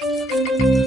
Música